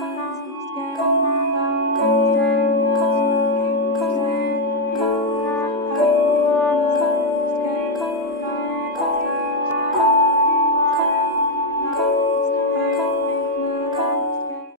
go, go.